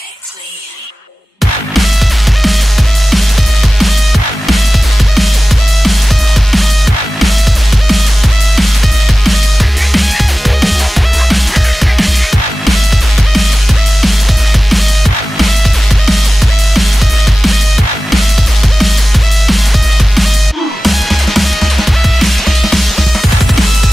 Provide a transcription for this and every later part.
Perfectly.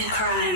Crime.